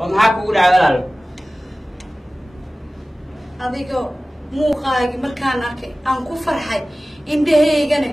oo maxaa kugu dhacay walaal adigoo muuqaagi markaan arkay aan ku farxay indhahaygana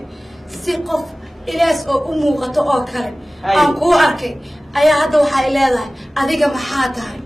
si qof ilaas oo u muuqato oo kale aan kuu arkay ayaa hadda waxay leedahay adiga maxaa tahay?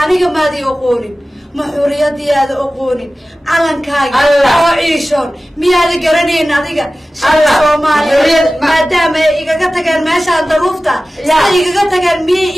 Aniga maadii oqoonin ma xuriyadiyaada oqoonin calankaagi Allah. oo ciishoon miyaada garanayn adiga? Shacab maadaama ay igaga tageen meeshaan daruufta. Sida igaga tageen miyay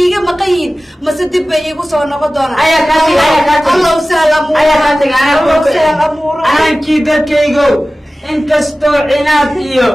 iiga maqan yihiin mase dib bay iigu soo noqon doonaan. Ayaa kaa tegi, ayaa kaa tegi. allow sahla muura ayaa kaa tegay anaa allow kuu sahla muura aankii dadkaygow inkastoo cinaad iyo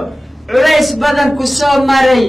culays badan ku soo maray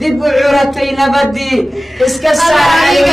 dib u curatay nabadii iska saarayay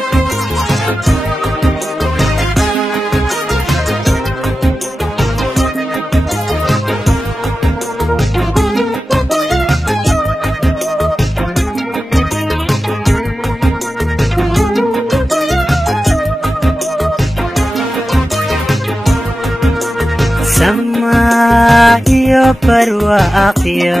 iyo barwaaqyo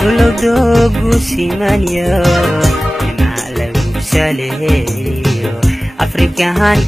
dhulowdoogu simanyo nimca lagu saleeyo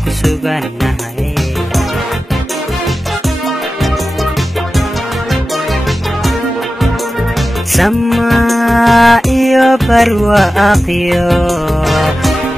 ku sugannahay sama iyo barwaaqyo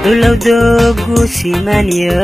dhulowdoogu simanyo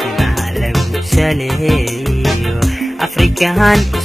nimca lagu saleeyo ku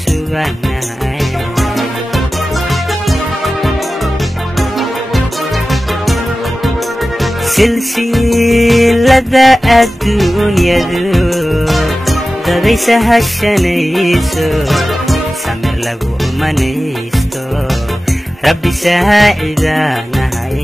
silsilada adduunyadu dadaysa hashanayso samir lagu umanaysto rabbi saacidaanahay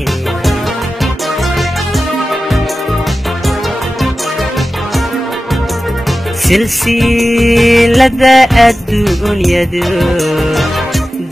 silsilada adduunyadu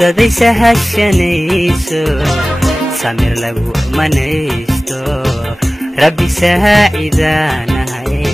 dadaysa hashanayso samir lagu manaysto rabbi saacidaanahay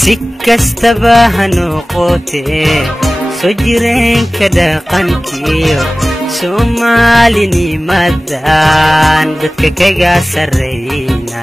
si kastaba ha noqotee soo jireenka dhaqankiyo soomaalinimadan dadka kaga sarrayna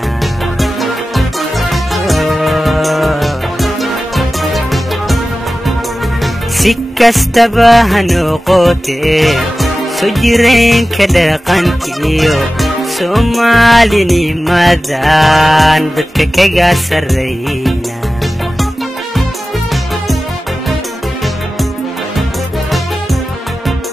si kastaba ha noqotee soo jireenka dhaqankiyo soomaalinimadan dadka kaga sarrayna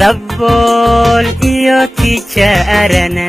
sabool iyo tijaarana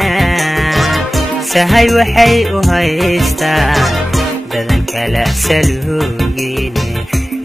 sahay waxay u haystaan. Dadan kala saluugine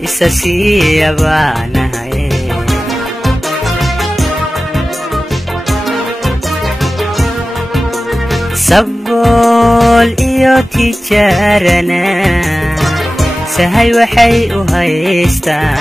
isa siiyabaanahay sabool iyo tijaarana sahay waxay u haystaan.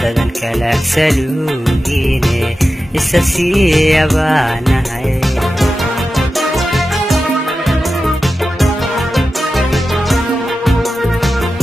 Dadan kala saluugine isa siiyabaanahay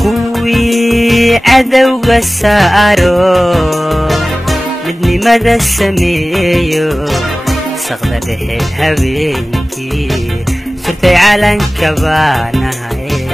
kuwii cadowga saaro midnimada sameeyo saqda dhexe habeenkii surtay calanka baanahay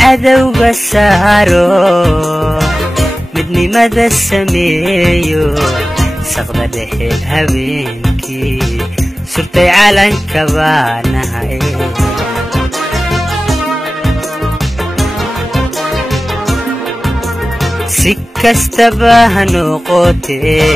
cadowga saaro midnimada sameeyo saqda dhexe habeenkii surtay calanka baanahay si kastaba ha noqotee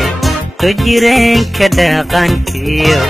soo jireenka dhaqankiyo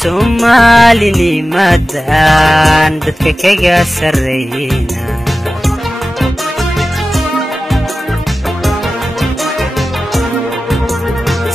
soomaalinimadan dadka kaga sarrayna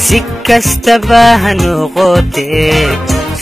si kastaba ha noqotee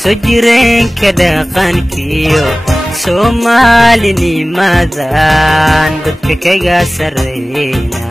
soo jireenka dhaqankiyo soomaalinimadan dadka kaga sarrayna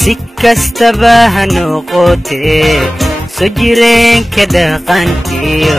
si kastaba ha noqotee soo jireenka dhaqankiyo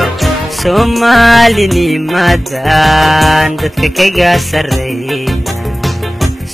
soomaalinimadan dadka kaga sarrayna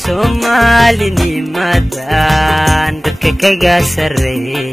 soomaalinimadan dadka kaga sarrayna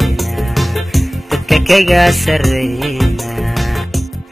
dadka kaga sarrayna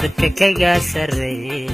dadka kaga sarrayna